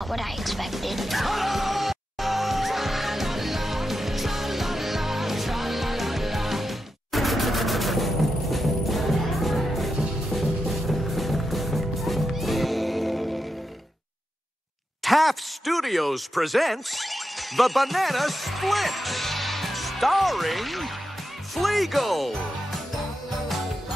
Not what I expected. Taft Studios presents The Banana Splits, starring Flegel,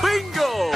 Bingo!